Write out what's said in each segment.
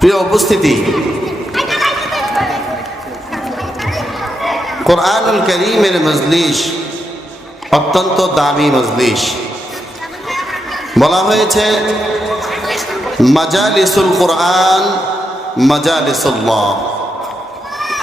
প্রিয় উপস্থিতি, কোরআনুল করিমের মজলিস অত্যন্ত দামি মজলিস। বলা হয়েছে, মাজালিসুল কোরআন, মাজালিসুল্লাহ।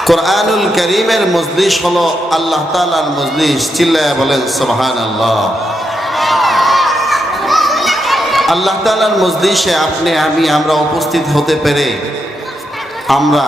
কোরআনুল করিমের মজলিস হলো আল্লাহ তালার মজলিস। চিল্লায় বলেন সোহান আল্লাহ আল্লাহ তালার মজলিসে আপনি, আমি, আমরা উপস্থিত হতে পেরে আমরা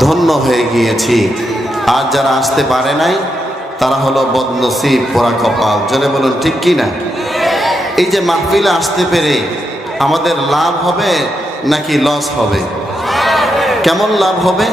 ধন্য হয়ে গিয়েছি। আর যারা আসতে পারে নাই, তারা হলো বদনসিব, পোড়া কপাল। জনে বলুন, ঠিক কি না? এই যে মাহফিলে আসতে পেরে আমাদের লাভ হবে নাকি লস হবে? কেমন লাভ হবে?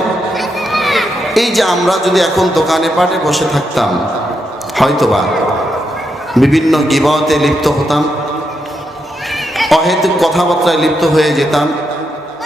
এই যে আমরা যদি এখন দোকানে পাটে বসে থাকতাম, হয়তোবা বিভিন্ন গিবতে লিপ্ত হতাম। অহেতুক কথাবার্তায় লিপ্ত হয়ে যেতাম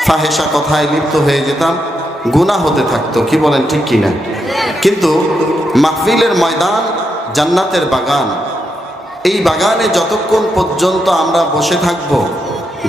ফাহেসা কথায় লিপ্ত হয়ে যেতাম গুণা হতে থাকতো, কি বলেন ঠিক কি না? কিন্তু মাহফিলের ময়দান জান্নাতের বাগান। এই বাগানে যতক্ষণ পর্যন্ত আমরা বসে থাকব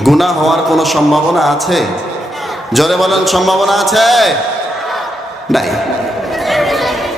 গুণা হওয়ার কোনো সম্ভাবনা আছে? জোরে বলেন, সম্ভাবনা আছে? নাই।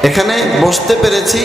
এখানে বসতে পেরেছি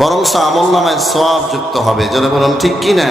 বরং আমল নামায় সব যুক্ত হবে, জোরে বলুন ঠিক কি না?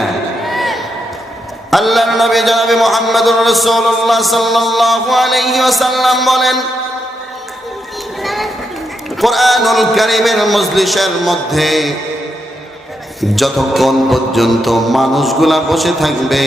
আল্লাহর নবী জনাবি বলেন, কোরআনুল মজলিসের মধ্যে যতক্ষণ পর্যন্ত মানুষগুলা বসে থাকবে,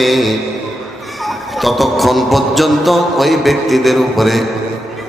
ততক্ষণ পর্যন্ত ওই ব্যক্তিদের উপরে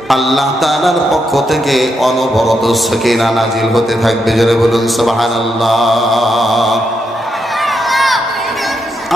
আল্লাহ তাআলার পক্ষ থেকে অনবরত সকিনা নাজিল হতে থাকবে। জোরে বলুন, সুবহানাল্লাহ।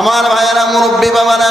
আমার ভাইয়েরা, মুরব্বী বাবারা,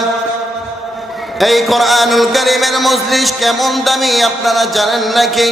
এই কোরআনুল করিমের মজলিস কেমন দামি আপনারা জানেন নাকি?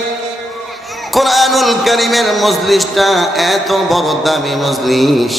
কোরআনুল করিমের মজলিসটা এত বড় দামি মজলিস।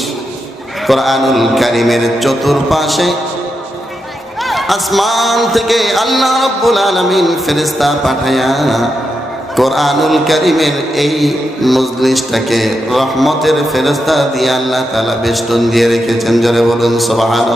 কোরআনুল করিমের চতুর্পাশে আসমান থেকে আল্লাহ রব্বুল আলমিন ফেরেস্তা পাঠায়া কোরআনুল করিমের এই মজলিসটাকে রহমতের ফেরেস্তা দিয়ে আল্লাহ তালা বেষ্টন দিয়ে রেখেছেন, জরে বলুন সোবাহান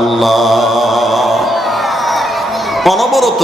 অনবরত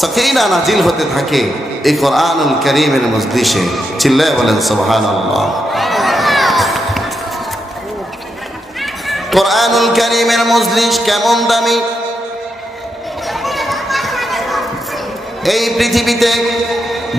সকিনা নাজিল হতে থাকে এই কোরআনুল করিমের মজলিসে। চিল্লায় বলেন সোবাহান কোরআনুল করিমের মজলিস কেমন দামি? এই পৃথিবীতে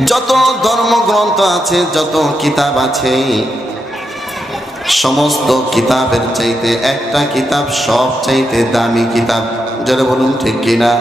যত ধর্মগ্রন্থ আছে, যত কিতাব আছে, সমস্ত কিতাবের চাইতে একটা কিতাব সব চাইতে দামি কিতাব। যারা বলুন, ঠিক কিনা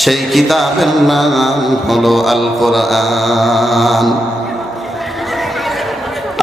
সেই কিতাবের নাম হলো আল কোরআন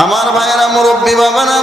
আমার ভাইয়েরা, মুরব্বী বাবারা,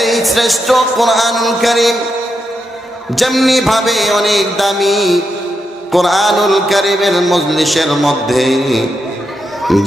এই শ্রেষ্ঠ কোরআনুল করিম যেমনি ভাবে অনেক দামি কোরআনুল করিমের মজলিসের মধ্যে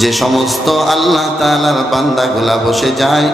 যে সমস্ত আল্লাহ তালার বান্দাগুলা বসে যায়,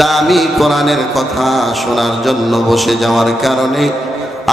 দামি কোরআনের কথা শোনার জন্য বসে যাওয়ার কারণে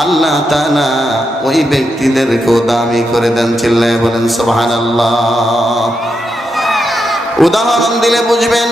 আল্লাহ তালা ওই ব্যক্তিদেরকেও দামি করে দেন চিল্লায় বলেন সোহান আল্লাহ উদাহরণ দিলে বুঝবেন,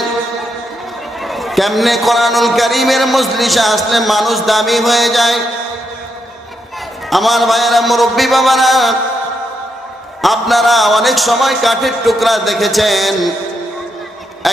কেমনে কোরআনুল করিমের মজলিসে আসলে মানুষ দামি হয়ে যায়। আমার ভাইয়েরা, মুরব্বী বাবারা, আপনারা অনেক সময় কাঠের টুকরা দেখেছেন।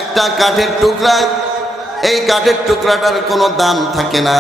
একটা কাঠের টুকরা, এই কাঠের টুকরাটার কোনো দাম থাকে না।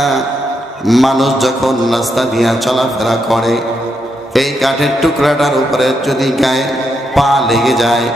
মানুষ যখন রাস্তা দিয়া চলাফেরা করে, এই কাঠের টুকরাটার উপরে যদি গায়ে পা লেগে যায়,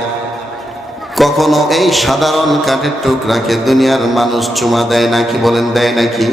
কখনো এই সাধারণ কাঠের টুকরাকে দুনিয়ার মানুষ চুমা দেয় নাকি বলেন, দেয় নাকি?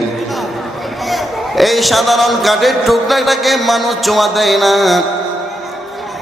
এই সাধারণ কাঠের টুকরাটাকে মানুষ চুমা দেয় না।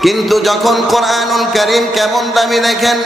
কিন্তু যখন কোরআনুল করিম কেমন দামি দেখেন,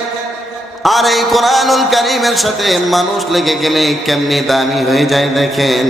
আর এই কোরআনুল করিমের সাথে মানুষ লেগে গেলে কেমনি দামি হয়ে যায় দেখেন।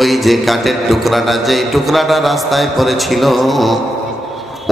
ওই যে কাঠের টুকরাটা যে টুকরাটা রাস্তায় পড়েছিল,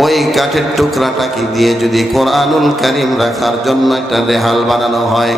ওই কাঠের টুকরাটাকে দিয়ে যদি কোরআনুল করিম রাখার জন্য একটা রেহাল বানানো হয়,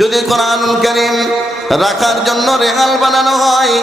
যদি কোরআনুল করিম রাখার জন্য রেহাল বানানো হয়।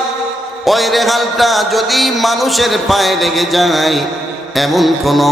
ওই রেহালটা যদি মানুষের পায়ে লেগে যায়, এমন কোনো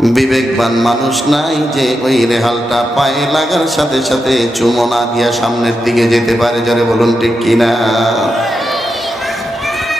বিবেকবান মানুষ নাই যে ওই রেহালটা পায়ে লাগার সাথে সাথে চুমো না দিয়া সামনের দিকে যেতে পারে। যারে বলুন, ঠিক কিনা?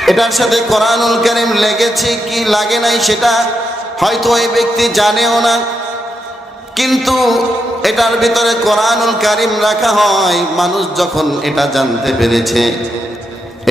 এটার সাথে কোরআনুল কারিম লেগেছে কি লাগে নাই সেটা হয়তো ওই ব্যক্তি জানেও না। কিন্তু এটার ভিতরে কোরআনুল কারিম রাখা হয়। মানুষ যখন এটা জানতে পেরেছে,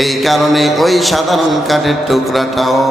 এই কারণে ওই সাধারণ কাঠের টুকরাটাও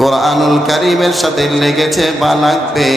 কোরআনুল কারিমের সাথে লেগেছে বা লাগবে।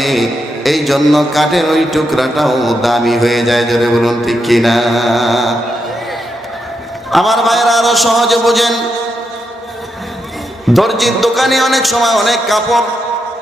এই জন্য কাঠের ওই টুকরাটাও দামি হয়ে যায়, জোরে বলুন ঠিক কিনা? আমার ভাইয়েরা আরও সহজে বোঝেন। দর্জির দোকানে অনেক সময় অনেক কাপড়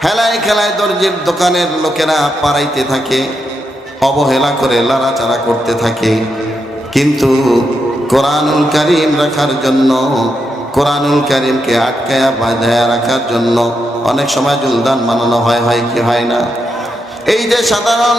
হেলায় খেলায় দর্জির দোকানের লোকেরা পাড়াইতে থাকে। অবহেলা করে লাড়াচাড়া করতে থাকে। কিন্তু কোরআনুল কারিম রাখার জন্য, কোরআনুল কারিমকে আটকায়া বাঁধায়া রাখার জন্য অনেক সময় জুলদান বানানো হয় হয় কি হয় না? এই যে সাধারণ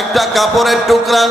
একটা কাপড়ের টুকরা,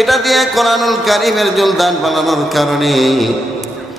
এটা দিয়ে কোরআনুল কারিমের জুলদান বানানোর কারণে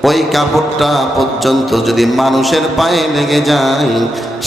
ওই কাপড়টা পর্যন্ত যদি মানুষের পায়ে লেগে যায়,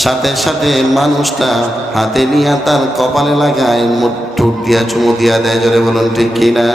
সাথে সাথে মানুষটা হাতে নিয়ে তার কপালে লাগায় ঠুট দিয়া চুমু দিয়া দেয়, জোরে বলুন ঠিক কিনা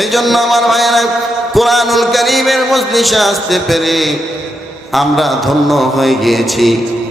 এই জন্য আমার ভাইয়েরা, কোরআনুল কারিমের মজলিসে আসতে পেরে আমরা ধন্য হয়ে গিয়েছি।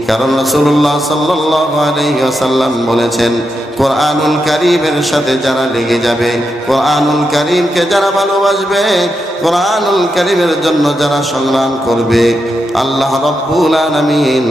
কারণ রসুল্লাহ সাল্লাম বলেছেন, কোরআনুল কারিমের সাথে যারা লেগে যাবে, কোরআনুল কারিমকে যারা ভালোবাসবে কোরআনুল করিমের জন্য যারা সংগ্রাম করবে, আল্লাহ রব্বুল আলামিন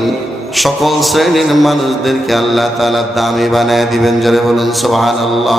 সকল শ্রেণির মানুষদেরকে আল্লাহ তাআলা দামি বানায় দিবেন। জোরে বলুন, সুবহানাল্লাহ।